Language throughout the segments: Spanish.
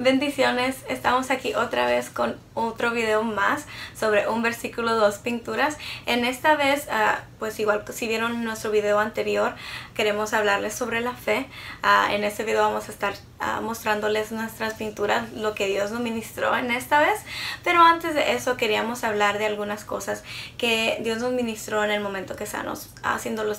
Bendiciones, estamos aquí otra vez con otro video más sobre un versículo, dos pinturas. En esta vez, ah, pues igual si vieron nuestro video anterior, queremos hablarles sobre la fe. Ah, en este video vamos a estar ah, mostrándoles nuestras pinturas, lo que Dios nos ministró en esta vez. Pero antes de eso queríamos hablar de algunas cosas que Dios nos ministró en el momento que estamos haciendo las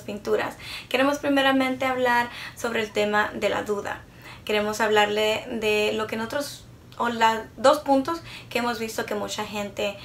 pinturas. Queremos primeramente hablar sobre el tema de la duda queremos hablarle de lo que nosotros o los dos puntos que hemos visto que mucha gente,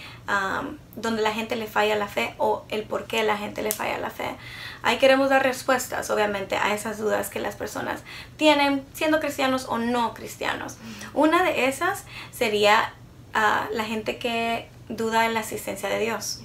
donde la gente le falla la fe o el por qué la gente le falla la fe. Ahí queremos dar respuestas, obviamente, a esas dudas que las personas tienen, siendo cristianos o no cristianos. Una de esas sería ah, la gente que duda en la asistencia de Dios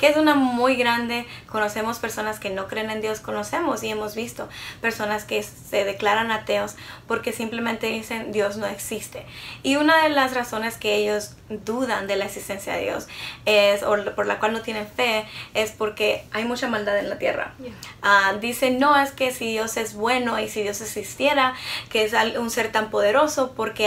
que es una muy grande. Conocemos personas que no creen en Dios, conocemos y hemos visto personas que se declaran ateos porque simplemente dicen Dios no existe. Y una de las razones que ellos dudan de la existencia de Dios es, o por la cual no tienen fe, es porque hay mucha maldad en la tierra. Ah, dicen, no, es que si Dios es bueno y si Dios existiera, que es un ser tan poderoso, porque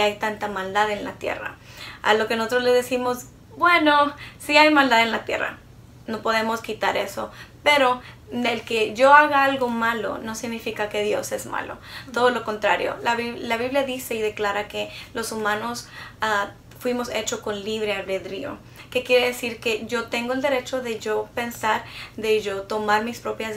hay tanta maldad en la tierra. A lo que nosotros le decimos, bueno, sí hay maldad en la tierra, no podemos quitar eso. Pero el que yo haga algo malo no significa que Dios es malo. Todo lo contrario. La, Biblia dice y declara que los humanos ah, fuimos hechos con libre albedrío. ¿Qué quiere decir? Que yo tengo el derecho de yo pensar, de yo tomar mis propias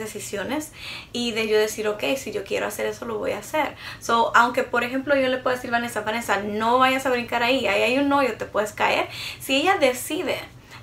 decisiones y de yo decir, ok, si yo quiero hacer eso, lo voy a hacer. So, aunque por ejemplo yo le puedo decir, Vanessa, Vanessa, no vayas a brincar ahí, ahí hay un hoyo, te puedes caer. Si ella decide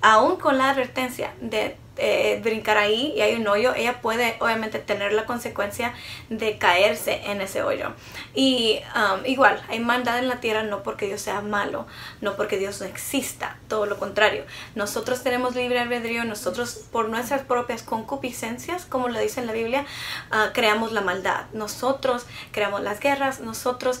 aún con la advertencia de eh, brincar ahí y hay un hoyo, ella puede obviamente tener la consecuencia de caerse en ese hoyo. Y um, igual, hay maldad en la tierra no porque Dios sea malo, no porque Dios no exista, todo lo contrario. Nosotros tenemos libre albedrío, nosotros por nuestras propias concupiscencias, como lo dice en la Biblia, uh, creamos la maldad. Nosotros creamos las guerras, nosotros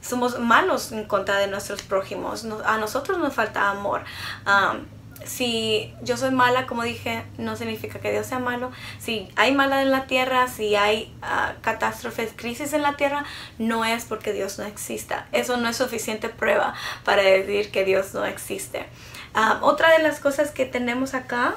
somos malos en contra de nuestros prójimos, a nosotros nos falta amor. Um, si yo soy mala, como dije, no significa que Dios sea malo. Si hay mala en la tierra, si hay ah, catástrofes, crisis en la tierra, no es porque Dios no exista. Eso no es suficiente prueba para decir que Dios no existe. Ah, otra de las cosas que tenemos acá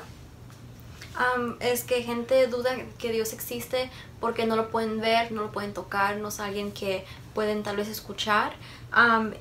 es que gente duda que Dios existe porque no lo pueden ver, no lo pueden tocar, no es alguien que pueden tal vez escuchar.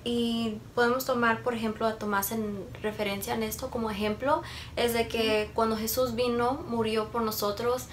y podemos tomar, por ejemplo, a Tomás en referencia en esto como ejemplo, es de que cuando Jesús vino, murió por nosotros,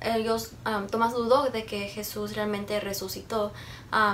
ellos, Tomás dudó de que Jesús realmente resucitó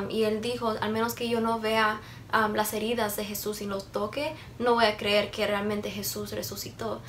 y él dijo, al menos que yo no vea las heridas de Jesús y los toque, no voy a creer que realmente Jesús resucitó.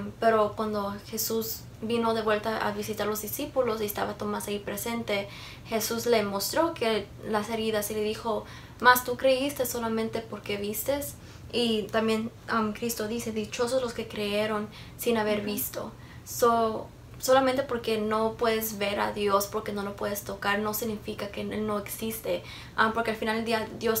pero cuando Jesús vino de vuelta a visitar a los discípulos y estaba Tomás ahí presente, Jesús le mostró que las heridas y le dijo, más tú creíste solamente porque vistes. Y también Cristo dice, dichosos los que creyeron sin haber visto. So, solamente porque no puedes ver a Dios, porque no lo puedes tocar, no significa que Él no existe, ah, porque al final del día Dios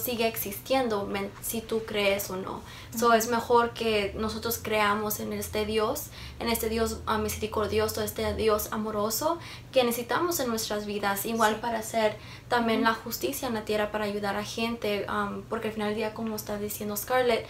sigue existiendo si tú crees o no. So es mejor que nosotros creamos en este Dios, en este Dios uh, misericordioso, este Dios amoroso que necesitamos en nuestras vidas, igual para hacer también la justicia en la tierra, para ayudar a gente, porque al final del día, como está diciendo Scarlett,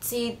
si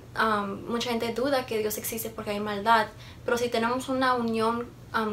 mucha gente duda que Dios existe porque hay maldad, pero si tenemos una unión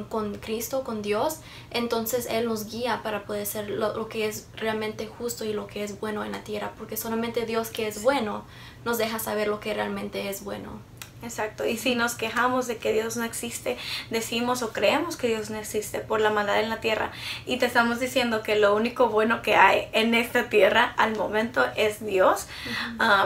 con Cristo, con Dios, entonces Él nos guía para poder ser lo, que es realmente justo y lo que es bueno en la tierra, porque solamente Dios que es bueno nos deja saber lo que realmente es bueno. Exacto, y si nos quejamos de que Dios no existe, decimos o creemos que Dios no existe por la maldad en la tierra y te estamos diciendo que lo único bueno que hay en esta tierra al momento es Dios,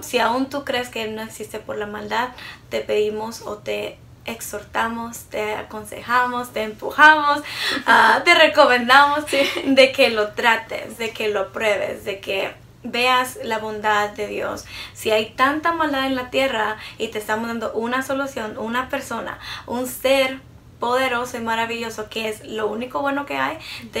si aún tú crees que Él no existe por la maldad, te pedimos o te exhortamos, te aconsejamos, te empujamos, ah, te recomendamos de que lo trates, de que lo pruebes, de que veas la bondad de Dios. Si hay tanta maldad en la tierra y te estamos dando una solución, una persona, un ser poderoso y maravilloso que es lo único bueno que hay, te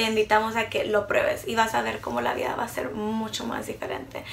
invitamos a que lo pruebes y vas a ver cómo la vida va a ser mucho más diferente.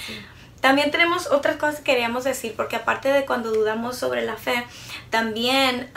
También tenemos otras cosas que queríamos decir, porque aparte de cuando dudamos sobre la fe, también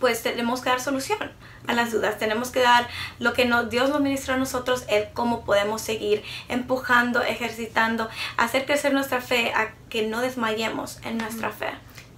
pues tenemos que dar solución a las dudas, tenemos que dar lo que nos, Dios nos ministra a nosotros, el cómo podemos seguir empujando, ejercitando, hacer crecer nuestra fe, a que no desmayemos en nuestra fe.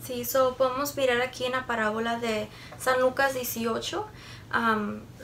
Sí, so podemos mirar aquí en la parábola de San Lucas 18.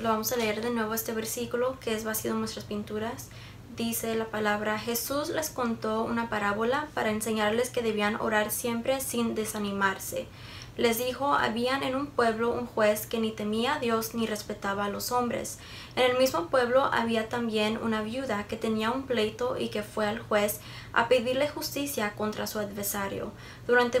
lo vamos a leer de nuevo este versículo que es basado en nuestras pinturas. Dice la palabra, Jesús les contó una parábola para enseñarles que debían orar siempre sin desanimarse. Les dijo, habían en un pueblo un juez que ni temía a Dios ni respetaba a los hombres. En el mismo pueblo había también una viuda que tenía un pleito y que fue al juez a pedirle justicia contra su adversario. Durante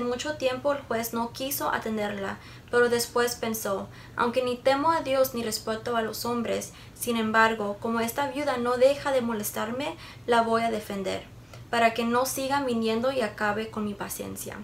mucho tiempo el juez no quiso atenderla, pero después pensó, aunque ni temo a Dios ni respeto a los hombres, sin embargo, como esta viuda no deja de molestarme, la voy a defender, para que no siga viniendo y acabe con mi paciencia.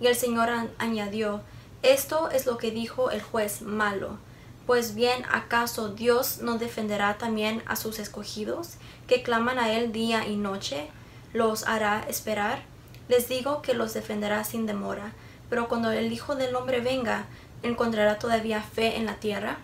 Y el Señor añadió, Esto es lo que dijo el juez malo. Pues bien, ¿acaso Dios no defenderá también a sus escogidos, que claman a Él día y noche? ¿Los hará esperar? Les digo que los defenderá sin demora. Pero cuando el Hijo del Hombre venga, ¿encontrará todavía fe en la tierra?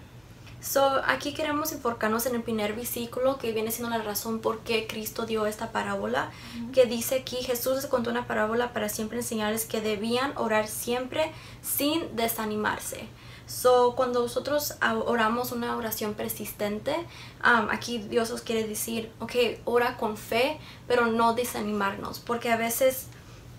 So, aquí queremos enfocarnos en el primer versículo que viene siendo la razón por qué Cristo dio esta parábola, que dice aquí Jesús les contó una parábola para siempre enseñarles que debían orar siempre sin desanimarse. So, cuando nosotros oramos una oración persistente, um, aquí Dios os quiere decir, ok, ora con fe, pero no desanimarnos, porque a veces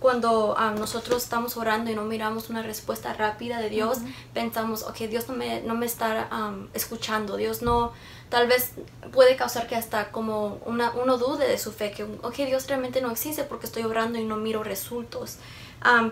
cuando ah, nosotros estamos orando y no miramos una respuesta rápida de Dios, pensamos, ok, Dios no me, no me está escuchando, Dios no, tal vez puede causar que hasta como una, uno dude de su fe, que, ok, Dios realmente no existe porque estoy orando y no miro resultados.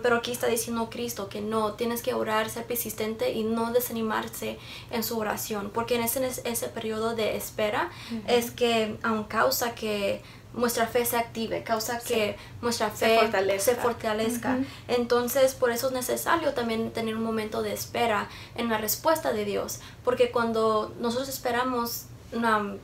pero aquí está diciendo Cristo que no, tienes que orar, ser persistente y no desanimarse en su oración, porque en ese, ese periodo de espera es que aun causa que nuestra fe se active, causa que nuestra fe se fortalezca. Entonces, por eso es necesario también tener un momento de espera en la respuesta de Dios, porque cuando nosotros esperamos una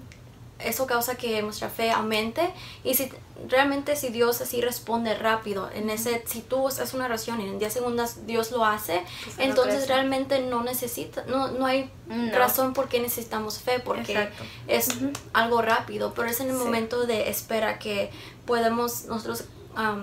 eso causa que nuestra fe aumente. Y si realmente si Dios así responde rápido en ese si tú haces una oración y en 10 segundos Dios lo hace pues entonces realmente no necesita no, no hay razón por qué necesitamos fe porque es algo rápido pero es en el momento de espera que podemos nosotros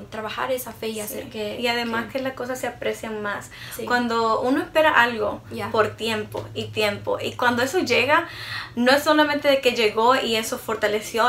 trabajar esa fe y hacer que... Y además que, las cosas se aprecian más. Cuando uno espera algo por tiempo y tiempo, y cuando eso llega, no es solamente de que llegó y eso fortaleció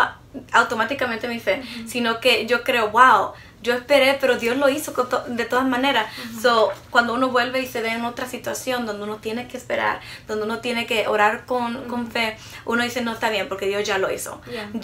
automáticamente mi fe, sino que yo creo, wow, yo esperé, pero Dios lo hizo de todas maneras. So, cuando uno vuelve y se ve en otra situación donde uno tiene que esperar, donde uno tiene que orar con, fe, uno dice, no está bien, porque Dios ya lo hizo.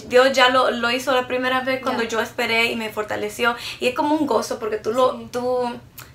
Dios ya lo, lo, hizo la primera vez cuando yo esperé y me fortaleció. Y es como un gozo, porque tú lo, tú,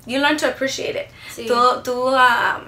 you learn to appreciate it. Tú, tú ah,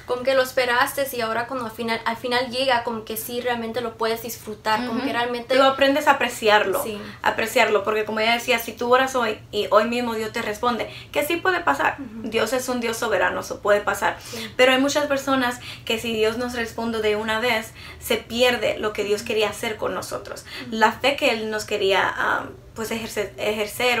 como que lo esperaste y ahora cuando al final, al final llega, como que sí realmente lo puedes disfrutar, como que realmente... Tú aprendes a apreciarlo, apreciarlo, porque como ella decía, si tú oras hoy y hoy mismo Dios te responde, que sí puede pasar, Dios es un Dios soberano, eso puede pasar, pero hay muchas personas que si Dios nos responde de una vez, se pierde lo que Dios quería hacer con nosotros, la fe que Él nos quería pues ejercer, ejercer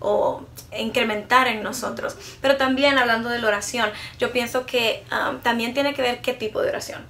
o, incrementar en nosotros. Pero también hablando de la oración, yo pienso que um, también tiene que ver qué tipo de oración.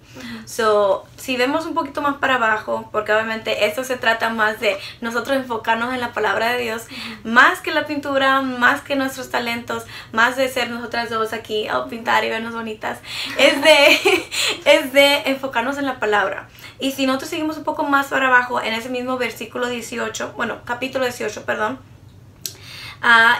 So, si vemos un poquito más para abajo, porque obviamente esto se trata más de nosotros enfocarnos en la palabra de Dios, más que la pintura, más que nuestros talentos, más de ser nosotras dos aquí a pintar y vernos bonitas, es de, es de enfocarnos en la palabra. Y si nosotros seguimos un poco más para abajo, en ese mismo versículo 18, bueno, capítulo 18, perdón,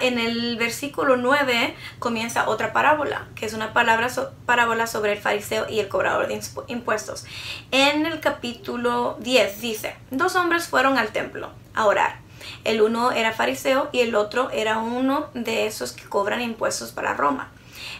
en el versículo 9 comienza otra parábola, que es una palabra parábola sobre el fariseo y el cobrador de impuestos. En el capítulo 10 dice, dos hombres fueron al templo a orar. El uno era fariseo y el otro era uno de esos que cobran impuestos para Roma.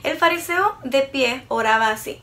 El fariseo de pie oraba así,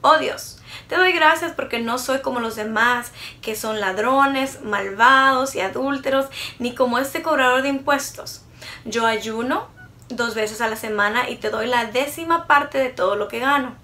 oh Dios, te doy gracias porque no soy como los demás, que son ladrones, malvados y adúlteros, ni como este cobrador de impuestos. Yo ayuno dos veces a la semana y te doy la décima parte de todo lo que gano.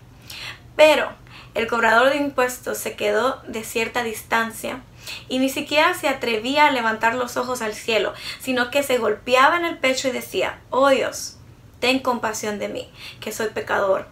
Pero el cobrador de impuestos se quedó de cierta distancia y ni siquiera se atrevía a levantar los ojos al cielo, sino que se golpeaba en el pecho y decía, oh Dios, ten compasión de mí, que soy pecador.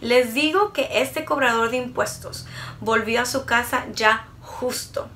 Les digo que este cobrador de impuestos volvió a su casa ya justo,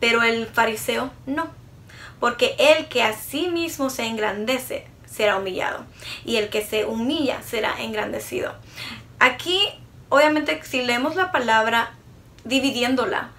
pero el fariseo no, porque el que a sí mismo se engrandece será humillado, y el que se humilla será engrandecido. Aquí, obviamente, si leemos la palabra dividiéndola,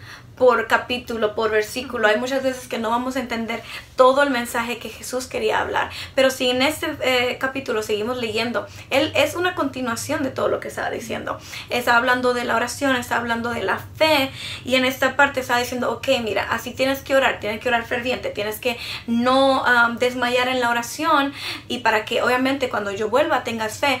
por capítulo, por versículo. Hay muchas veces que no vamos a entender todo el mensaje que Jesús quería hablar. Pero si en este eh, capítulo seguimos leyendo, Él es una continuación de todo lo que estaba diciendo. Está hablando de la oración, está hablando de la fe. Y en esta parte está diciendo, ok, mira, así tienes que orar, tienes que orar ferviente, tienes que no um, desmayar en la oración. Y para que obviamente cuando yo vuelva tengas fe.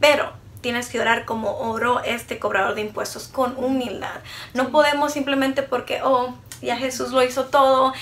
Pero tienes que orar como oró este cobrador de impuestos, con humildad. No podemos simplemente porque, oh, ya Jesús lo hizo todo,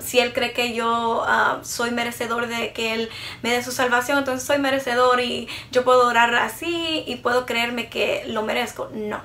si Él cree que yo soy merecedor de que Él me dé su salvación, entonces soy merecedor y yo puedo orar así y puedo creerme que lo merezco. No.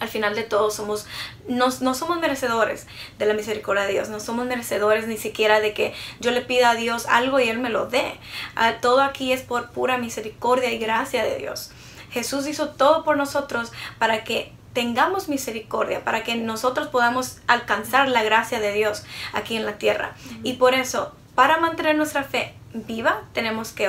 Al final de todo somos, no, no somos merecedores de la misericordia de Dios, no somos merecedores ni siquiera de que yo le pida a Dios algo y Él me lo dé. Ah, todo aquí es por pura misericordia y gracia de Dios. Jesús hizo todo por nosotros para que tengamos misericordia, para que nosotros podamos alcanzar la gracia de Dios aquí en la tierra. Y por eso, para mantener nuestra fe viva, tenemos que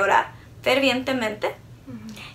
orar fervientemente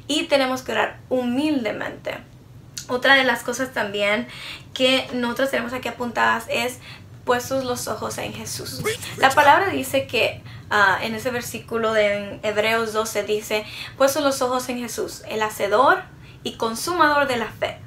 y tenemos que orar humildemente. Otra de las cosas también que nosotros tenemos aquí apuntadas es puestos los ojos en Jesús. La palabra dice que Ah, en ese versículo de Hebreos 12 dice, puesto los ojos en Jesús, el hacedor y consumador de la fe.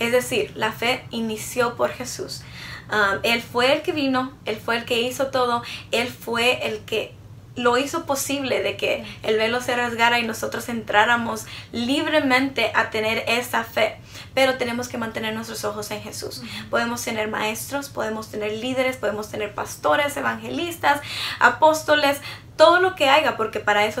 Es decir, la fe inició por Jesús. Ah, él fue el que vino, Él fue el que hizo todo, Él fue el que lo hizo posible de que el velo se rasgara y nosotros entráramos libremente a tener esa fe. Pero tenemos que mantener nuestros ojos en Jesús. Podemos tener maestros, podemos tener líderes, podemos tener pastores, evangelistas, apóstoles, todo lo que haya, porque para eso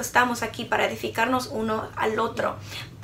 estamos aquí, para edificarnos uno al otro.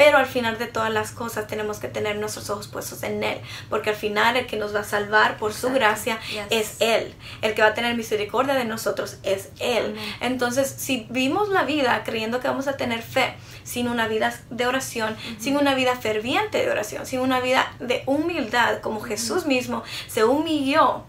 Pero al final de todas las cosas tenemos que tener nuestros ojos puestos en Él, porque al final el que nos va a salvar por su gracia es Él. El que va a tener misericordia de nosotros es Él. Entonces, si vivimos la vida creyendo que vamos a tener fe, sin una vida de oración, sin una vida ferviente de oración, sin una vida de humildad, como Jesús mismo se humilló,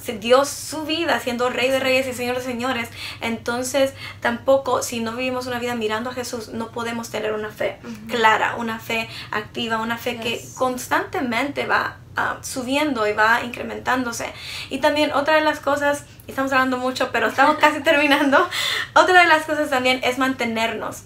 se dio su vida siendo rey de reyes y señor de señores, entonces tampoco si no vivimos una vida mirando a Jesús, no podemos tener una fe clara, una fe activa, una fe que constantemente va ah, subiendo y va incrementándose. Y también otra de las cosas, estamos hablando mucho, pero estamos casi terminando, otra de las cosas también es mantenernos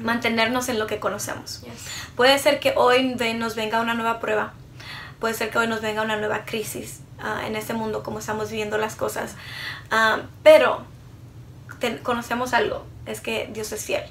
mantenernos en lo que conocemos. Puede ser que hoy nos venga una nueva prueba, puede ser que hoy nos venga una nueva crisis ah, en este mundo, como estamos viviendo las cosas, ah, pero conocemos algo, es que Dios es fiel.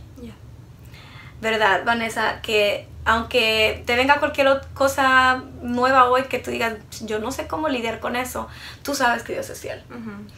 ¿Verdad, Vanessa? Que aunque te venga cualquier cosa nueva hoy que tú digas, yo no sé cómo lidiar con eso, tú sabes que Dios es fiel.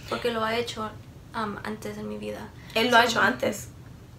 Porque lo ha hecho antes en mi vida. Él lo ha hecho antes.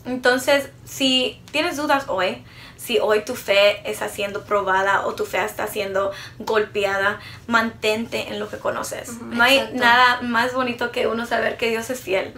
Entonces, si tienes dudas hoy, si hoy tu fe está siendo probada o tu fe está siendo golpeada, mantente en lo que conoces. no hay nada más bonito que uno saber que Dios es fiel,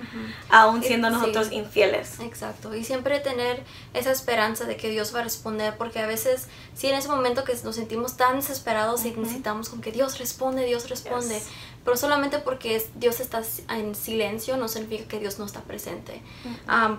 aún siendo nosotros infieles. Exacto. Y siempre tener esa esperanza de que Dios va a responder, porque a veces, si en ese momento que nos sentimos tan desesperados y necesitamos con que Dios responde, Dios responde. Pero solamente porque Dios está en silencio no significa que Dios no está presente.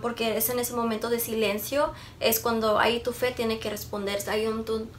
porque es en ese momento de silencio, es cuando ahí tu fe tiene que responder, es ahí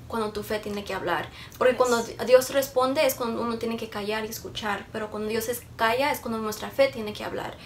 cuando tu fe tiene que hablar. Porque cuando Dios responde es cuando uno tiene que callar y escuchar, pero cuando Dios es, calla es cuando nuestra fe tiene que hablar.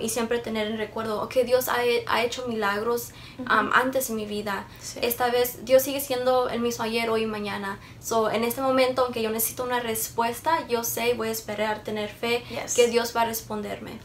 y siempre tener en recuerdo, que Dios ha, ha, hecho milagros antes en mi vida. Esta vez Dios sigue siendo el mismo ayer, hoy y mañana. So, en este momento, aunque yo necesito una respuesta, yo sé, voy a esperar tener fe que Dios va a responderme.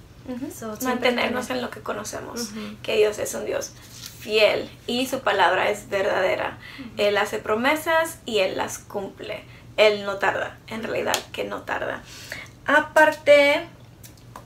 Mantenernos en lo que conocemos, que Dios es un Dios fiel y su palabra es verdadera. Él hace promesas y Él las cumple. Él no tarda, en realidad que no tarda. Aparte,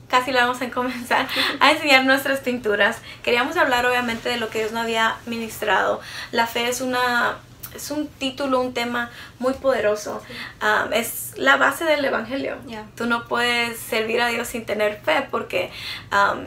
casi le vamos a comenzar a enseñar nuestras pinturas. Queríamos hablar obviamente de lo que Dios nos había ministrado. La fe es una es un título, un tema muy poderoso. Um, es la base del Evangelio. Tú no puedes servir a Dios sin tener fe porque um,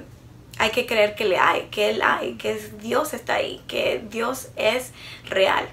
hay que creer que le hay, que Él hay, que Dios está ahí, que Dios es real.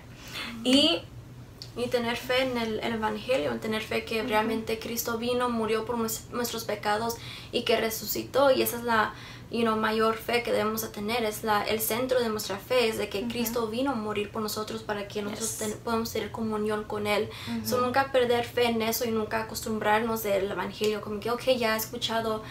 Y y tener fe en el, Evangelio, en tener fe que realmente Cristo vino, murió por nuestros pecados y que resucitó. Y esa es la you know, mayor fe que debemos tener, es la, el centro de nuestra fe, es de que Cristo vino a morir por nosotros para que nosotros podamos tener comunión con Él. nunca perder fe en eso y nunca acostumbrarnos del Evangelio, como que, ok, ya he escuchado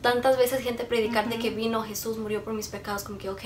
tantas veces gente predicar de que vino Jesús, murió por mis pecados, como que, ok,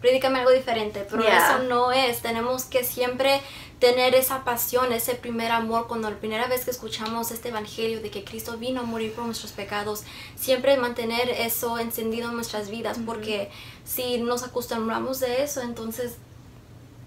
predícame algo diferente, pero eso no es, tenemos que siempre tener esa pasión, ese primer amor, cuando la primera vez que escuchamos este evangelio de que Cristo vino a morir por nuestros pecados, siempre mantener eso encendido en nuestras vidas, porque si nos acostumbramos de eso, entonces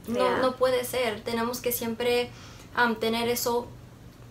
no, no puede ser, tenemos que siempre tener eso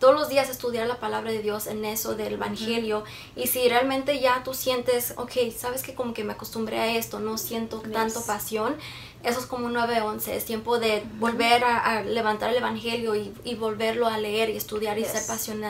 todos los días estudiar la palabra de Dios en eso del Evangelio. Y si realmente ya tú sientes, ok, sabes que como que me acostumbré a esto, no siento tanto pasión, eso es como un 9-11, es tiempo de volver a, levantar el Evangelio y, volverlo a leer y estudiar y ser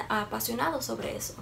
apasionado sobre eso.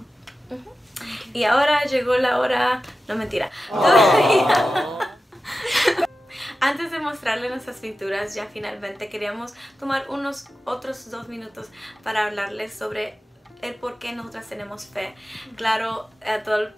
Y ahora llegó la hora, no mentira. Oh. Antes de mostrarle nuestras pinturas, ya finalmente queríamos tomar unos otros dos minutos para hablarles sobre el por qué nosotras tenemos fe. Claro, a todo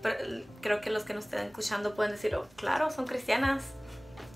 creo que los que nos estén escuchando pueden decir, oh, claro, son cristianas.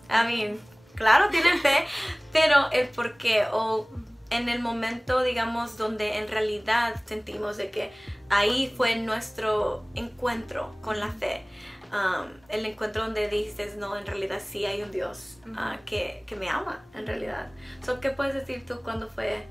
I mean, claro, tienen fe, pero el por qué o en el momento, digamos, donde en realidad sentimos de que ahí fue nuestro encuentro con la fe. Um, el encuentro donde dices, no, en realidad sí hay un Dios uh, que, que, me ama, en realidad. So, ¿Qué puedes decir tú cuando fue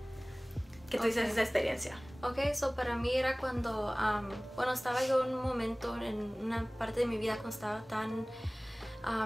que tú hiciste esa experiencia? Ok, so para mí era cuando, um, bueno, estaba yo en un momento, en una parte de mi vida cuando estaba tan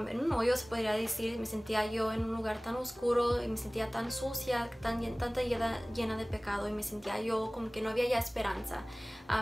en un hoyo, se podría decir. Me sentía yo en un lugar tan oscuro y me sentía tan sucia, tan tanta llena, llena de pecado y me sentía yo como que no había ya esperanza.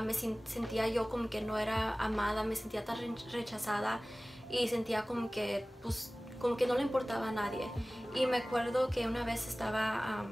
me sentía yo como que no era amada, me sentía tan rechazada y sentía como que, pues, como que no le importaba a nadie. Y me acuerdo que una vez estaba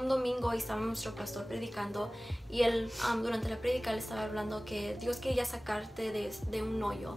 un domingo y estaba nuestro pastor predicando y él durante la predica él estaba hablando que Dios quería sacarte de, de un hoyo,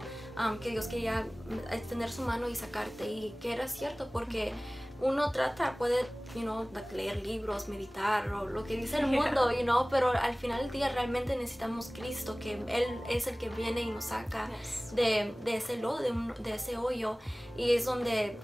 que Dios quería mm, extender su mano y sacarte y que era cierto porque uno trata, puede, you know, leer libros, meditar o lo que dice el mundo, you know, pero al final del día realmente necesitamos Cristo, que Él es el que viene y nos saca de, de, ese lodo, de, de, ese hoyo. Y es donde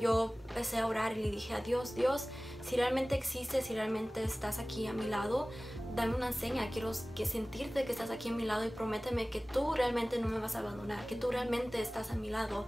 yo empecé a orar y le dije a Dios, Dios, si realmente existes, si realmente estás aquí a mi lado, dame una seña, quiero que sentirte que estás aquí a mi lado y prométeme que tú realmente no me vas a abandonar, que tú realmente estás a mi lado.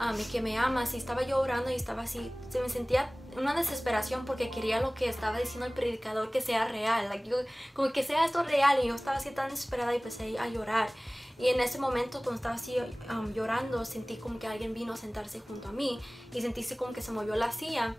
Um, y que me amas. Y estaba yo orando y estaba así, se me sentía una desesperación porque quería lo que estaba diciendo el predicador que sea real, como que sea esto real. Y yo estaba así tan desesperada y empecé a llorar. Y en ese momento, cuando estaba así llorando, sentí como que alguien vino a sentarse junto a mí y sentí como que se movió la silla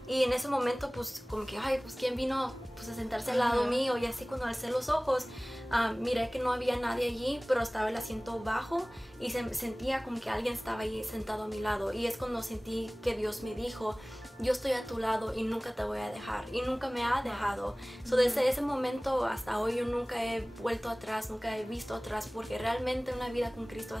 y en ese momento, pues, como que, ay, pues, ¿quién vino pues, a sentarse al lado mío? Y así cuando alcé los ojos, uh, miré que no había nadie allí, pero estaba el asiento bajo y se sentía como que alguien estaba ahí sentado a mi lado. Y es cuando sentí que Dios me dijo, yo estoy a tu lado y nunca te voy a dejar. Y nunca me ha dejado. So, desde ese momento hasta hoy yo nunca he vuelto atrás, nunca he visto atrás, porque realmente una vida con Cristo ha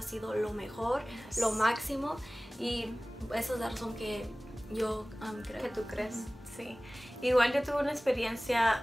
sido lo mejor, lo máximo. Y esa es la razón que yo creo. Que tú crees, sí. Igual yo tuve una experiencia,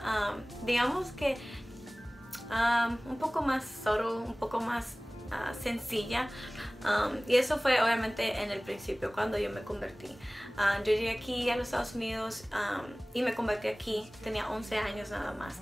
digamos que un poco más solo, un poco más ah, sencilla. y eso fue obviamente en el principio, cuando yo me convertí. yo llegué aquí a los Estados Unidos y me convertí aquí, tenía 11 años nada más.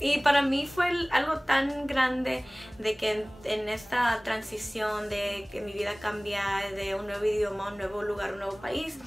y para mí fue algo tan grande de que en, esta transición de que mi vida cambia de un nuevo idioma, un nuevo lugar, un nuevo país,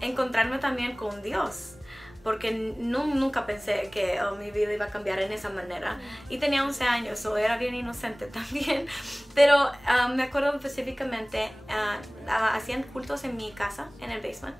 encontrarme también con Dios porque nunca pensé que oh, mi vida iba a cambiar en esa manera. Y tenía 11 años, o era bien inocente también. Pero me acuerdo específicamente, uh, hacían cultos en mi casa, en el basement.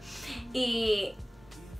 Y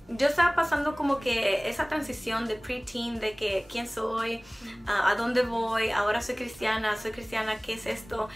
yo estaba pasando como que esa transición de preteen, de que quién soy, a dónde voy, ahora soy cristiana, soy cristiana, ¿qué es esto?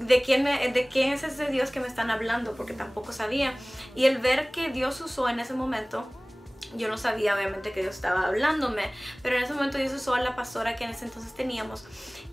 de quién, me, de quién es ese Dios que me están hablando, porque tampoco sabía. Y el ver que Dios usó en ese momento, yo no sabía obviamente que Dios estaba hablándome, pero en ese momento Dios usó a la pastora que en ese entonces teníamos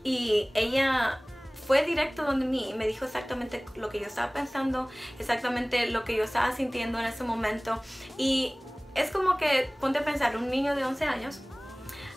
y ella fue directo donde mí y me dijo exactamente lo que yo estaba pensando, exactamente lo que yo estaba sintiendo en ese momento y es como que, ponte a pensar, un niño de 11 años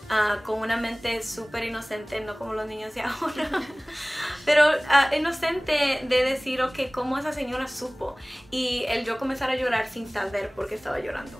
ah, con una mente súper inocente, no como los niños de ahora, pero ah, inocente de decir, ok, ¿cómo esa señora supo? Y el yo comenzar a llorar sin saber por qué estaba llorando.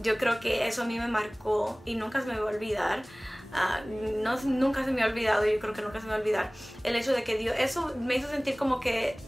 Yo creo que eso a mí me marcó y nunca se me va a olvidar. Ah, no, nunca se me ha olvidado, yo creo que nunca se me va a olvidar el hecho de que Dios, eso me hizo sentir como que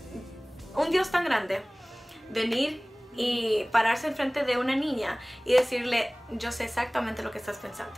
un Dios tan grande, venir y pararse enfrente de una niña y decirle, yo sé exactamente lo que estás pensando.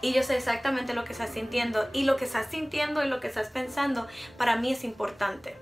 Y yo sé exactamente lo que estás sintiendo. Y lo que estás sintiendo y lo que estás pensando para mí es importante.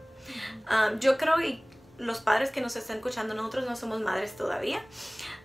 Ah, yo creo y los padres que nos están escuchando, nosotros no somos madres todavía.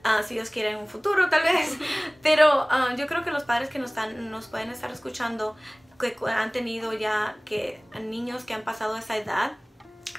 Ah, si Dios quiere en un futuro tal vez. Pero ah, yo creo que los padres que nos, están, nos pueden estar escuchando, que han tenido ya que niños que han pasado esa edad,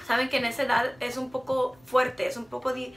saben que en esa edad es un poco fuerte, es un poco di,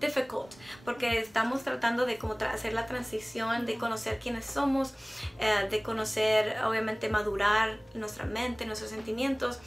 difficult, porque estamos tratando de como hacer la transición, de conocer quiénes somos, eh, de conocer, obviamente, madurar nuestra mente, nuestros sentimientos.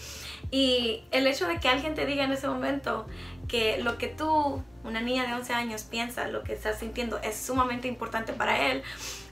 Y el hecho de que alguien te diga en ese momento que lo que tú, una niña de 11 años, piensa, lo que estás sintiendo es sumamente importante para él,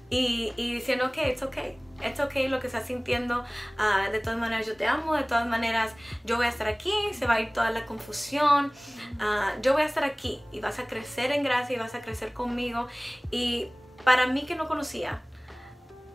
y, diciendo, ok, it's okay, it's okay lo que estás sintiendo, uh, de todas maneras yo te amo, de todas maneras yo voy a estar aquí, se va a ir toda la confusión, uh, yo voy a estar aquí y vas a crecer en gracia y vas a crecer conmigo. Y para mí que no conocía,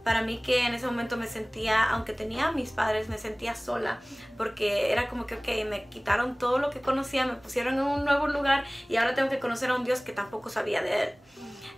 para mí que en ese momento me sentía, aunque tenía mis padres, me sentía sola, porque era como que, ok, me quitaron todo lo que conocía, me pusieron en un nuevo lugar y ahora tengo que conocer a un Dios que tampoco sabía de él.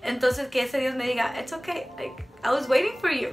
Entonces que ese Dios me diga, it's okay, like, I was waiting for you.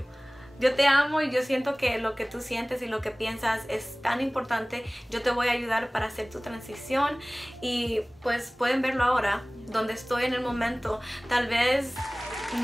Yo te amo y yo siento que lo que tú sientes y lo que piensas es tan importante. Yo te voy a ayudar para hacer tu transición y pues pueden verlo ahora, donde estoy en el momento. Tal vez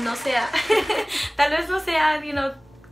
no sea, tal vez no sea, you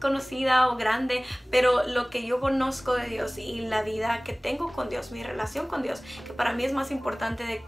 conocida o grande, pero lo que yo conozco de Dios y la vida que tengo con Dios, mi relación con Dios, que para mí es más importante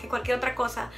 que cualquier otra cosa,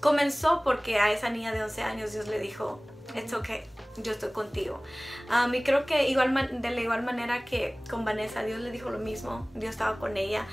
comenzó porque a esa niña de 11 años Dios le dijo, it's okay, yo estoy contigo. Um, y creo que igual de la igual manera que con Vanessa, Dios le dijo lo mismo, Dios estaba con ella.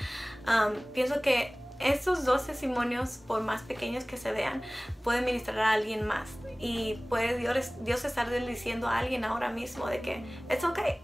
Um, pienso que estos dos testimonios, por más pequeños que se vean, pueden ministrar a alguien más. Y puede Dios, Dios estar diciendo a alguien ahora mismo de que, it's okay,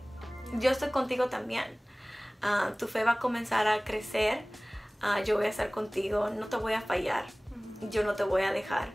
yo estoy contigo también. Uh, tu fe va a comenzar a crecer, yo voy a estar contigo, no te voy a fallar yo no te voy a dejar.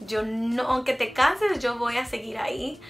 Yo no, aunque te canses, yo voy a seguir ahí.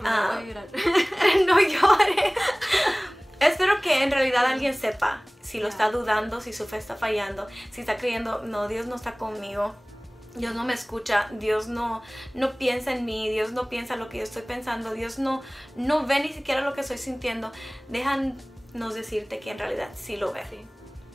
No, Ah, voy a llorar. no llores. Espero que en realidad alguien sepa si lo está dudando, si su fe está fallando, si está creyendo, no, Dios no está conmigo. Dios no me escucha, Dios no, no piensa en mí, Dios no piensa lo que yo estoy pensando, Dios no, no ve ni siquiera lo que estoy sintiendo. Déjanos decirte que en realidad sí lo ve. Sí.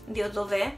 Dios lo ve,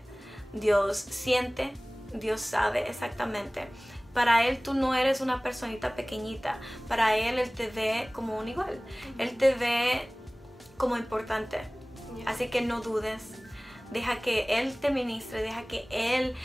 Dios siente, Dios sabe exactamente. Para Él tú no eres una personita pequeñita. Para Él Él te ve como un igual. Él te ve como importante. Yeah. Así que no dudes. Deja que Él te ministre, deja que Él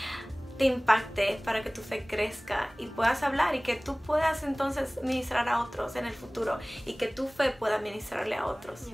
te impacte para que tu fe crezca y puedas hablar y que tú puedas entonces ministrar a otros en el futuro y que tu fe pueda ministrarle a otros.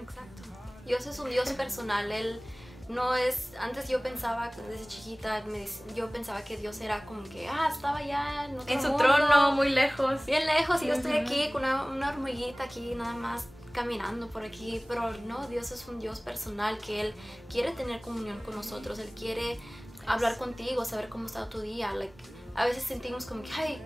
Exacto. Dios es un Dios personal. Él no es. Antes yo pensaba, desde chiquita, me yo pensaba que Dios era como que, ah, estaba ya en, En su mundo, trono, muy lejos. bien lejos, y yo estoy aquí con una, una hormiguita aquí, nada más caminando por aquí. Pero no, Dios es un Dios personal que Él quiere tener comunión con nosotros. Él quiere hablar contigo, saber cómo está tu día. Like, a veces sentimos como que, ay,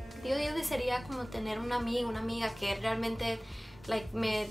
yo, yo desearía como tener un amigo, una amiga que realmente like, me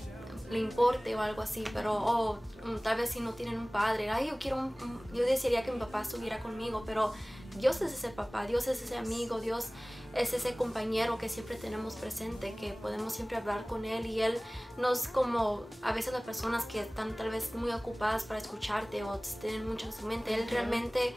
le importe o algo así, pero o mm, tal vez si no tienen un padre, ay, yo quiero un, un- yo desearía que mi papá estuviera conmigo, pero Dios es ese papá, Dios es ese amigo, Dios es ese compañero que siempre tenemos presente, que podemos siempre hablar con él y él nos como a veces las personas que están tal vez muy ocupadas para escucharte o tienen mucho en su mente, él realmente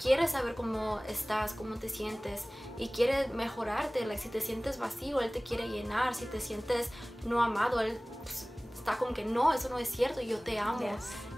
quiere saber cómo estás, cómo te sientes y quiere mejorarte. Like, si te sientes vacío, Él te quiere llenar. Si te sientes no amado, Él pues, está como que no, eso no es cierto, yo te amo.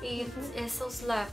Y eso es la...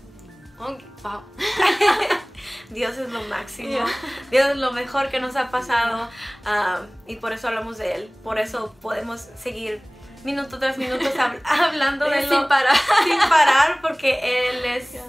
oh, wow. Dios es lo máximo. Yeah. Dios es lo mejor que nos ha pasado ah, y por eso hablamos de Él. Por eso podemos seguir minuto tras minuto hab- hablando de él Sin parar. sin parar porque Él es, Yeah.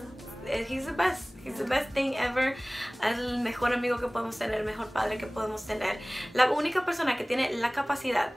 eh, he's the best. He's the best thing ever. Es el mejor amigo que podemos tener, el mejor padre que podemos tener. La única persona que tiene la capacidad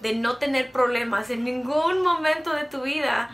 de no tener problemas en ningún momento de tu vida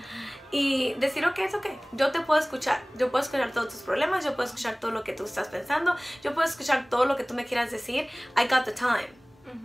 y decir, ok, es ok, yo te puedo escuchar, yo puedo escuchar todos tus problemas, yo puedo escuchar todo lo que tú estás pensando, yo puedo escuchar todo lo que tú me quieras decir, I got the time.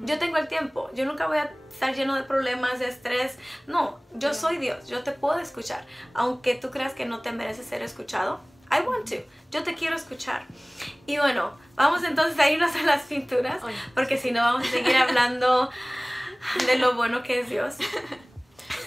Yo tengo el tiempo, yo nunca voy a estar lleno de problemas, de estrés. No, yo soy Dios, yo te puedo escuchar. Aunque tú creas que no te mereces ser escuchado, I want to. Yo te quiero escuchar. Y bueno, vamos entonces a irnos a las pinturas, porque si no vamos a seguir hablando de lo bueno que es Dios.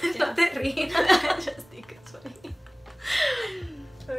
no te rías.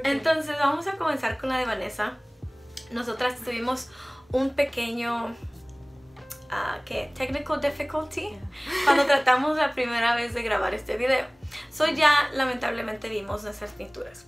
Entonces vamos a comenzar con la de Vanessa. Nosotras tuvimos un pequeño uh, ¿qué? technical difficulty cuando tratamos la primera vez de grabar este video. So ya lamentablemente vimos nuestras pinturas.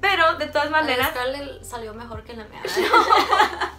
Pero de todas maneras... A salió mejor que la mía.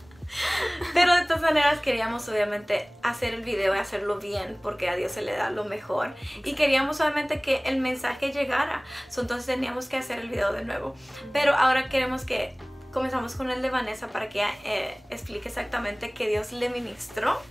Pero de todas maneras queríamos obviamente hacer el video y hacerlo bien porque a Dios se le da lo mejor. Y queríamos obviamente que el mensaje llegara. entonces teníamos que hacer el video de nuevo. Pero ahora queremos que comenzamos con el de Vanessa para que eh, explique exactamente qué Dios le ministró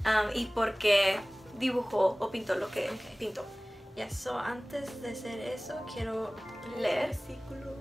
um, y por qué dibujó o pintó lo que pintó. Ya, so antes de hacer eso quiero leer el versículo.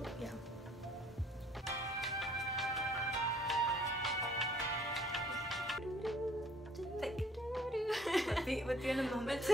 tiene momento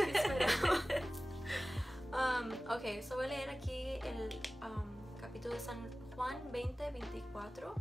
um, ok, so voy a leer aquí el um, capítulo de San Juan 20, 24,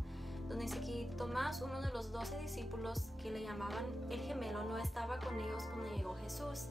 donde dice que Tomás, uno de los doce discípulos que le llamaban el gemelo, no estaba con ellos cuando llegó Jesús.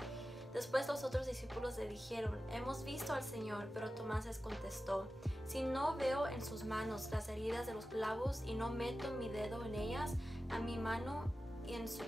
Después los otros discípulos le dijeron, hemos visto al Señor, pero Tomás les contestó, si no veo en sus manos las heridas de los clavos y no meto mi dedo en ellas, a mi mano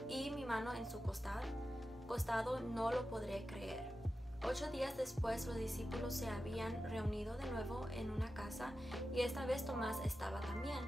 y, mi mano en su costado, costado no lo podré creer. Ocho días después los discípulos se habían reunido de nuevo en una casa y esta vez Tomás estaba también.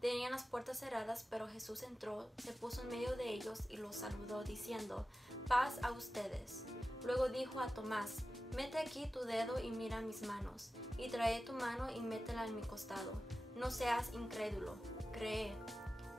Tenían las puertas cerradas, pero Jesús entró, se puso en medio de ellos y los saludó diciendo, paz a ustedes. Luego dijo a Tomás, mete aquí tu dedo y mira mis manos, y trae tu mano y métela en mi costado. No seas incrédulo, cree.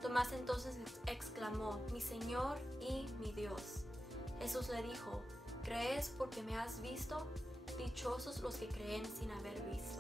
Tomás entonces exclamó, mi Señor y mi Dios. Jesús le dijo, ¿crees porque me has visto? Dichosos los que creen sin haber visto.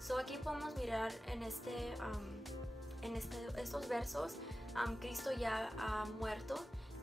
So aquí podemos mirar en este, um, en este, estos versos, um, Cristo ya ha muerto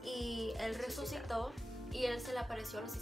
y él resucitó y él se le apareció a los,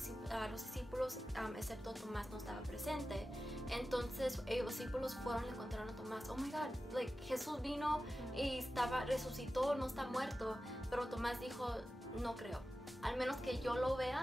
discípulos, um, excepto Tomás no estaba presente. Entonces los discípulos fueron y le contaron a Tomás, oh my god, like, Jesús vino y estaba, resucitó, no está muerto. Pero Tomás dijo, no creo. Al menos que yo lo vea,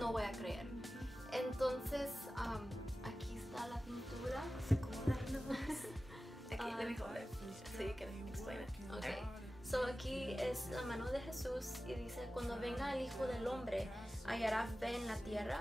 no voy a creer. Entonces, um, aquí está la pintura. Aquí, let me hold it so you can explain it. Okay. So aquí es la mano de Jesús y dice, cuando venga el Hijo del Hombre, hallará fe en la tierra.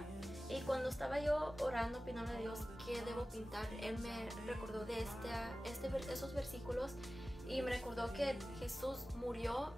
Y cuando estaba yo orando, pidiendo a Dios qué debo pintar, Él me recordó de este, este, esos versículos y me recordó que Jesús murió,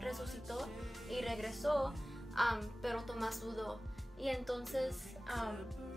resucitó y regresó, pero Tomás dudó. Y entonces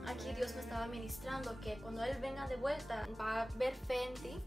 aquí Dios me estaba ministrando que cuando Él venga de vuelta va a ver fe en ti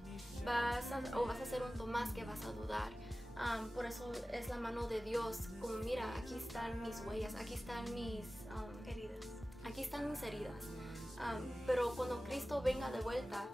vas o vas a ser un Tomás que vas a dudar. por eso es la mano de Dios, como mira, aquí están mis huellas, aquí están mis heridas. Aquí están mis heridas. pero cuando Cristo venga de vuelta,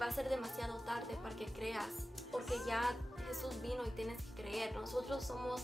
va a ser demasiado tarde para que creas, porque ya Jesús vino y tienes que creer. Nosotros somos,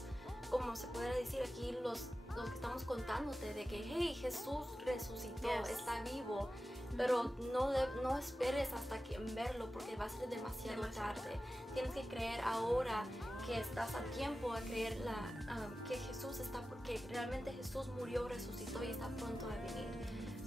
como se puede decir aquí, los, los que estamos contándote de que, hey, Jesús resucitó, está vivo. Pero no, no esperes hasta que verlo porque va a ser demasiado, tarde. Tienes que creer ahora que estás a tiempo a creer la, um, que Jesús está, porque realmente Jesús murió, resucitó y está pronto a venir.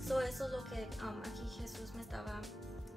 So, eso es lo que um, aquí Jesús me estaba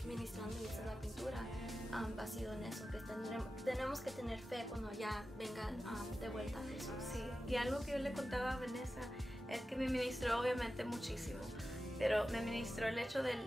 ministrando y la pintura um, ha sido en eso, que tenemos que tener fe cuando ya venga um, de vuelta Jesús. Sí, y algo que yo le contaba a Vanessa es que me ministró obviamente muchísimo, pero me ministró el hecho del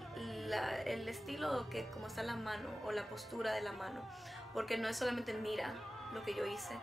el estilo que como está la mano o la postura de la mano, porque no es solamente mira lo que yo hice,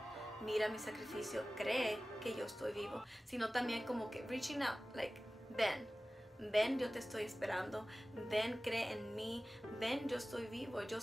mira mi sacrificio, cree que yo estoy vivo, sino también como que reaching out, like, ven, ven, yo te estoy esperando, ven, cree en mí, ven, yo estoy vivo, yo,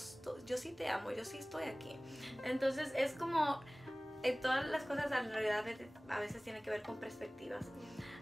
yo sí te amo, yo sí estoy aquí. Entonces es como en todas las cosas en realidad a veces tiene que ver con perspectivas.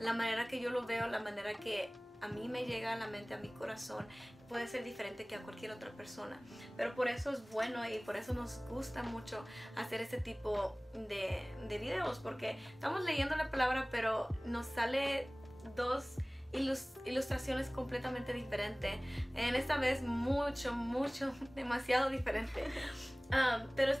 La manera que yo lo veo, la manera que a mí me llega a la mente, a mi corazón, puede ser diferente que a cualquier otra persona. Pero por eso es bueno y por eso nos gusta mucho hacer este tipo de, de videos, porque estamos leyendo la palabra, pero nos sale dos ilustraciones completamente diferentes. En esta vez mucho, mucho, demasiado diferente. Um, pero es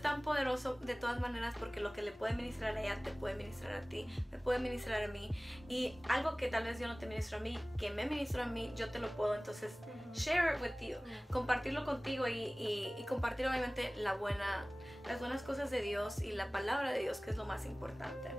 tan poderoso de todas maneras porque lo que le puede ministrar a ella te puede ministrar a ti, me puede ministrar a mí. Y algo que tal vez yo no te ministro a mí, que me ministro a mí, yo te lo puedo entonces share it with you, compartirlo contigo y, y, compartir obviamente la buena, las buenas cosas de Dios y la palabra de Dios, que es lo más importante.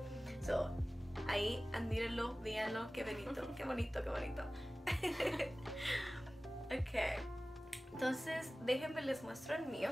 So, ahí admírenlo, véanlo, qué bonito, qué bonito, qué bonito. ok, entonces déjenme les muestro el mío.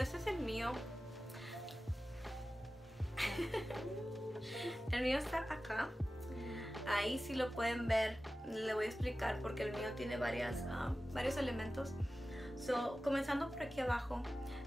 este es el mío. el mío está acá. Ahí si lo pueden ver, le voy a explicar porque el mío tiene varias, um, varios elementos. So, comenzando por aquí abajo,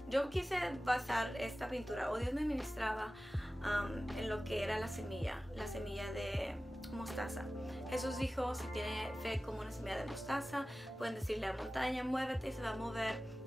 yo quise basar esta pintura, o Dios me ministraba um, en lo que era la semilla, la semilla de mostaza. Jesús dijo, si tiene fe como una semilla de mostaza, pueden decirle a la montaña, muévete y se va a mover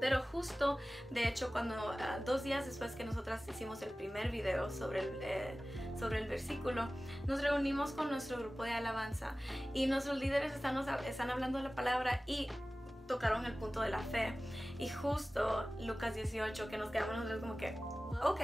pero justo, de hecho, cuando ah, dos días después que nosotras hicimos el primer video sobre el, eh, sobre el versículo, nos reunimos con nuestro grupo de alabanza y nuestros líderes están, están hablando la palabra y tocaron el punto de la fe. Y justo Lucas 18, que nos quedamos nosotros como que, ok.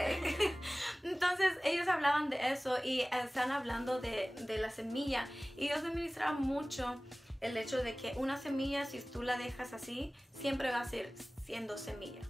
Entonces ellos hablaban de eso y están hablando de, de la semilla. Y Dios me ministraba mucho el hecho de que una semilla, si tú la dejas así, siempre va a ser siendo semilla.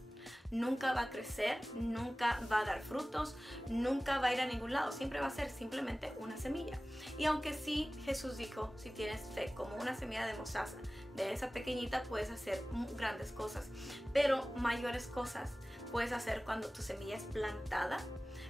Nunca va a crecer, nunca va a dar frutos, nunca va a ir a ningún lado, siempre va a ser simplemente una semilla. Y aunque sí Jesús dijo, si tienes fe como una semilla de mostaza, de esa pequeñita puedes hacer grandes cosas, pero mayores cosas puedes hacer cuando tu semilla es plantada,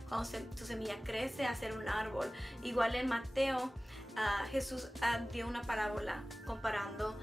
cuando tu semilla crece a ser un árbol. Igual en Mateo, ah, Jesús ah, dio una parábola comparando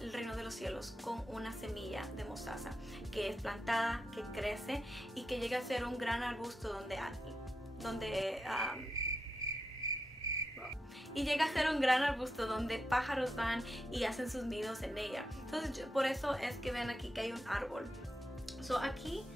el reino de los cielos con una semilla de mostaza que es plantada, que crece y que llega a ser un gran arbusto donde, donde y llega a ser un gran arbusto donde pájaros van y hacen sus nidos en ella. Entonces, por eso es que ven aquí que hay un árbol. So, aquí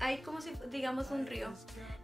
hay como si digamos un río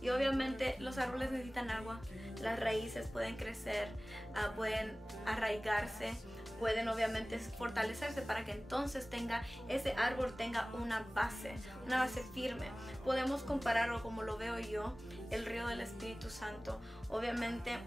y obviamente los árboles necesitan agua, las raíces pueden crecer, ah, pueden arraigarse, pueden obviamente fortalecerse para que entonces tenga ese árbol tenga una base, una base firme. Podemos compararlo como lo veo yo, el río del Espíritu Santo. Obviamente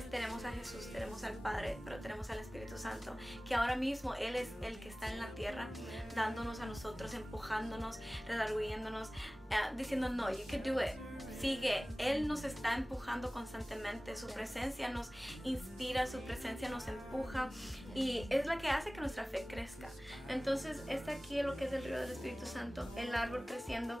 tenemos a Jesús, tenemos al Padre, pero tenemos al Espíritu Santo, que ahora mismo Él es el que está en la tierra, dándonos a nosotros, empujándonos, redarguyéndonos, eh, diciendo, no, you can do it. Sigue, Él nos está empujando constantemente, su presencia nos inspira, su presencia nos empuja y es la que hace que nuestra fe crezca. Entonces, está aquí lo que es el río del Espíritu Santo, el árbol creciendo,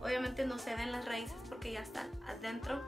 obviamente no se ven las raíces porque ya están adentro.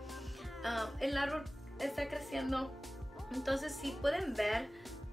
Ah, el árbol está creciendo. Entonces si pueden ver,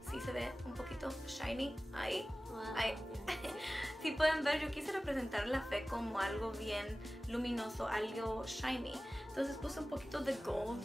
si se ve un poquito shiny ahí. ahí. si pueden ver, yo quise representar la fe como algo bien luminoso, algo shiny. Entonces puse un poquito de gold.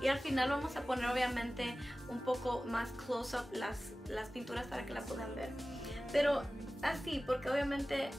Y al final vamos a poner obviamente un poco más close up las, las pinturas para que la puedan ver. Pero así, porque obviamente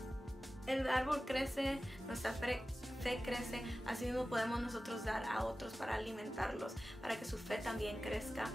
el árbol crece, nuestra fe fe crece, así mismo podemos nosotros dar a otros para alimentarlos, para que su fe también crezca.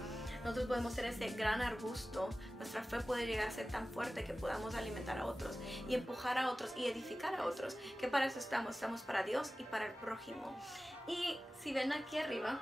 Nosotros podemos ser ese gran arbusto, nuestra fe puede llegar a ser tan fuerte que podamos alimentar a otros y empujar a otros y edificar a otros, que para eso estamos, estamos para Dios y para el prójimo. Y si ven aquí arriba,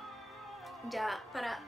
ya para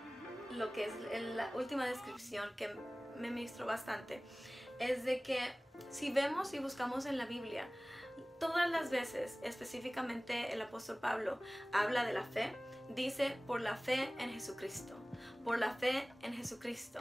lo que es la última descripción que me ministró bastante, es de que si vemos y buscamos en la Biblia, todas las veces, específicamente el apóstol Pablo habla de la fe, dice por la fe en Jesucristo, por la fe en Jesucristo.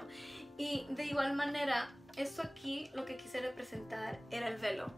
Y de igual manera, esto aquí lo que quise representar era el velo.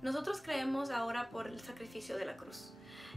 Nosotros creemos ahora por el sacrificio de la cruz.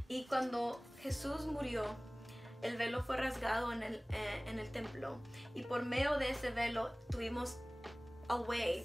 Y cuando Jesús murió, el velo fue rasgado en el, eh, en el templo y por medio de ese velo tuvimos a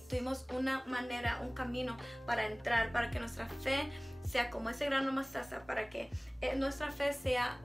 tuvimos una manera, un camino para entrar, para que nuestra fe sea como ese grano mostaza, para que eh, nuestra fe sea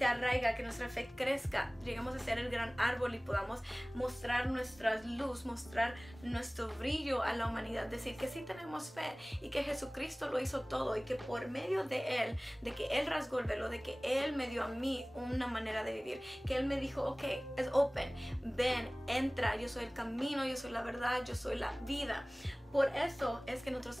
se que nuestra fe crezca, lleguemos a ser el gran árbol y podamos mostrar nuestra luz, mostrar nuestro brillo a la humanidad, decir que sí tenemos fe y que Jesucristo lo hizo todo y que por medio de Él, de que Él rasgó el velo, de que Él me dio a mí una manera de vivir, que Él me dijo, ok, es open, ven, entra, yo soy el camino, yo soy la verdad, yo soy la vida. Por eso es que nosotros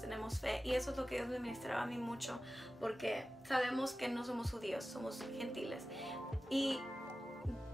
tenemos fe y eso es lo que Dios me ministraba a mí mucho, porque sabemos que no somos judíos, somos gentiles. Y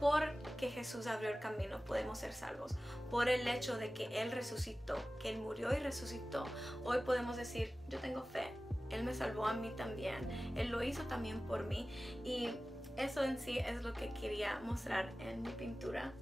porque Jesús abrió el camino podemos ser salvos. Por el hecho de que Él resucitó, que Él murió y resucitó, hoy podemos decir, yo tengo fe, Él me salvó a mí también, Él lo hizo también por mí. Y eso en sí es lo que quería mostrar en mi pintura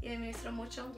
y me ministró mucho.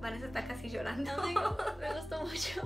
Vanessa está casi llorando. me gustó mucho.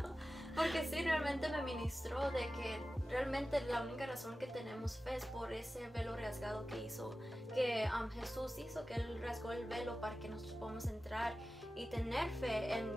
Porque sí, realmente me ministró de que realmente la única razón que tenemos fe es por ese velo rasgado que hizo, que um, Jesús hizo, que Él rasgó el velo para que nosotros podamos entrar y tener fe en,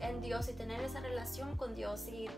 en Dios y tener esa relación con Dios. Y,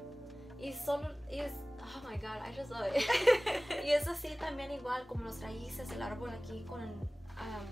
y solo, es, oh my God, I just love it. y es así también igual como los raíces, el árbol aquí con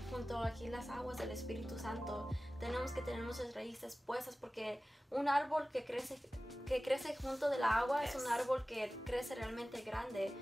junto aquí las aguas del Espíritu Santo. Tenemos que tener nuestras raíces puestas porque un árbol que crece, que crece junto del agua es un árbol que crece realmente grande.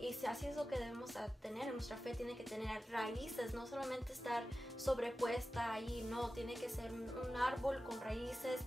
y si así es lo que debemos tener, nuestra fe tiene que tener raíces, no solamente estar sobrepuesta ahí, no, tiene que ser un, árbol con raíces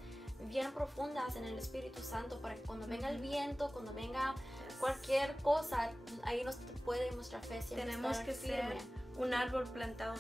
bien profundas en el Espíritu Santo para que cuando venga el viento, cuando venga cualquier cosa, ahí nos puede nuestra fe siempre Tenemos que ser un árbol plantado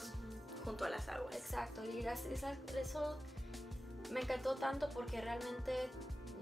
junto a las aguas. Exacto, y eso me encantó tanto porque realmente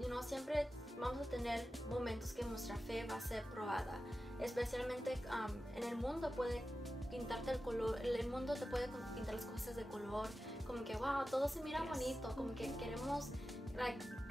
you siempre vamos a tener momentos que nuestra fe va a ser probada. Especialmente um, en el mundo puede pintarte el color, el mundo te puede pintar las cosas de color, como que wow, todo se mira bonito, como que queremos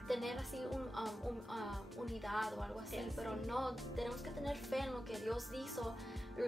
tener así un, um, uh, unidad o algo así, pero no, tenemos que tener fe en lo que Dios hizo,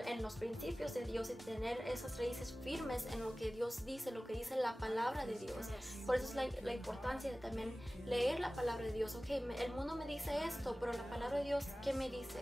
en los principios de Dios y tener esas raíces firmes en lo que Dios dice, lo que dice la palabra de Dios. Por eso es la, la importancia de también leer la palabra de Dios. Ok, el mundo me dice esto, pero la palabra de Dios, ¿qué me dice?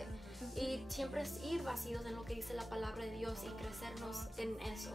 Y siempre es ir vacíos en lo que dice la palabra de Dios y crecernos en eso.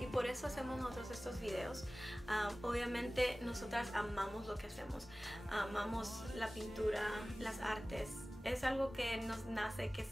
Y por eso hacemos nosotros estos videos. Ah, obviamente nosotras amamos lo que hacemos amamos la pintura, las artes. Es algo que nos nace, que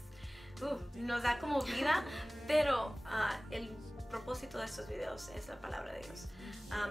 uh, nos da como vida, pero ah, el propósito de estos videos es la palabra de Dios.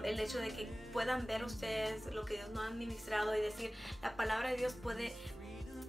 el hecho de que puedan ver ustedes lo que Dios nos ha administrado y decir, la palabra de Dios puede,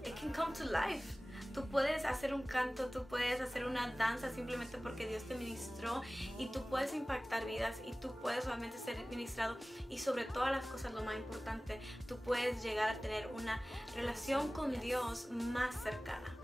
it can come to life. Tú puedes hacer un canto, tú puedes hacer una danza simplemente porque Dios te ministró y tú puedes impactar vidas y tú puedes solamente ser ministrado y sobre todas las cosas lo más importante, tú puedes llegar a tener una relación con Dios más cercana.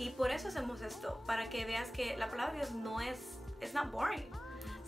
Y por eso hacemos esto, para que veas que la palabra de Dios no es, es not boring,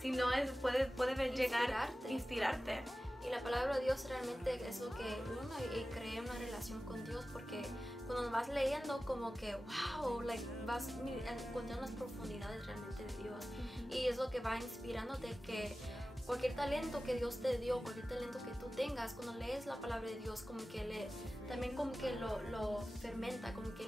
sino es, puede, puede llegar a inspirarte. Y la palabra de Dios realmente es lo que uno y crea una relación con Dios porque cuando vas leyendo como que wow, like, vas encontrando las profundidades realmente de Dios. Y es lo que va inspirándote que cualquier talento que Dios te dio, cualquier talento que tú tengas, cuando lees la palabra de Dios, como que le, también como que lo, lo fermenta, como que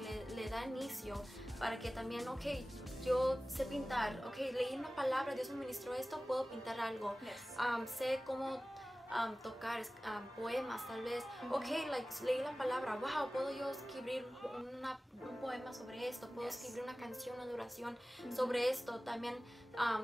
le, le, da inicio para que también, ok, yo sé pintar, ok, leí una palabra, Dios me ministró esto, puedo pintar algo, um, sé cómo tocar poemas tal vez. Ok, like, leí la palabra, wow, puedo yo escribir un poema sobre esto, puedo escribir una canción, una duración sobre esto. También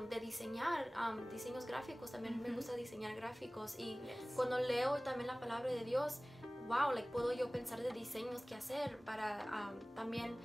de diseñar diseños gráficos, también me gusta diseñar gráficos. Y cuando leo también la palabra de Dios, wow, like, puedo yo pensar de diseños que hacer para también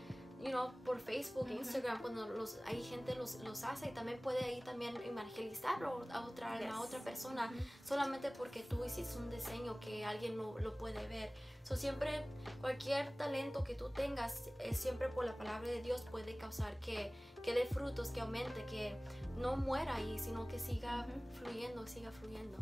you know, por Facebook, Instagram, cuando los, hay gente los, los hace y también puede ahí también evangelizarlo a otra, a otra persona, solamente porque tú hiciste un diseño que alguien lo, lo puede ver. So, siempre, cualquier talento que tú tengas, es siempre por la palabra de Dios puede causar que, que dé frutos, que aumente, que no muera ahí, sino que siga fluyendo, siga fluyendo.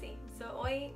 Sí, so, hoy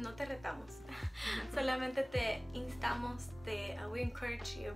no te retamos, solamente te instamos, te, uh, we encourage you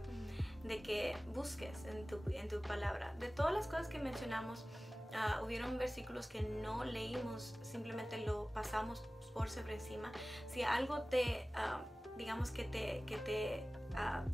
de que busques en tu, en tu palabra. De todas las cosas que mencionamos, ah, hubieron versículos que no leímos, simplemente lo pasamos por sobre encima. Si algo te, ah, digamos que te, que te ah,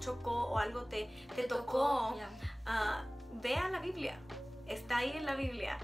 chocó o algo te, te, tocó, ya. ah, vea la Biblia. Está ahí en la Biblia.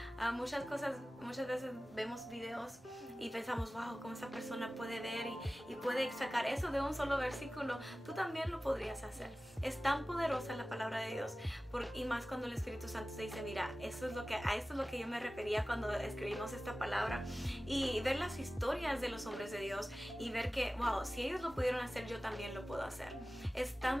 Muchas cosas, muchas veces vemos videos y pensamos, wow, cómo esa persona puede ver y, y puede sacar eso de un solo versículo. Tú también lo podrías hacer. Es tan poderosa la palabra de Dios. Por, y más cuando el Espíritu Santo te dice, mira, eso es lo que, a esto es lo que yo me refería cuando escribimos esta palabra. Y ver las historias de los hombres de Dios y ver que, wow, si ellos lo pudieron hacer, yo también lo puedo hacer. Es tan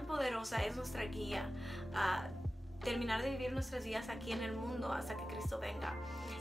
poderosa, es nuestra guía. a terminar de vivir nuestros días aquí en el mundo hasta que Cristo venga.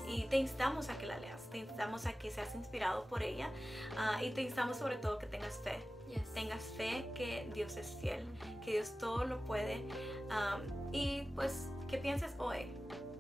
Y te instamos a que la leas, te instamos a que seas inspirado por ella ah, y te instamos sobre todo que tengas fe. Yes. Tengas fe que Dios es fiel, que Dios todo lo puede. Am, y pues que pienses hoy,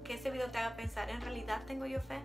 que este video te haga pensar, ¿en realidad tengo yo fe?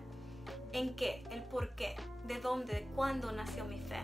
¿En qué? ¿El por qué? ¿De dónde? ¿De cuándo nació mi fe?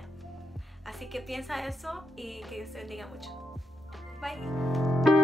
Así que piensa eso y que Dios te bendiga mucho. Bye.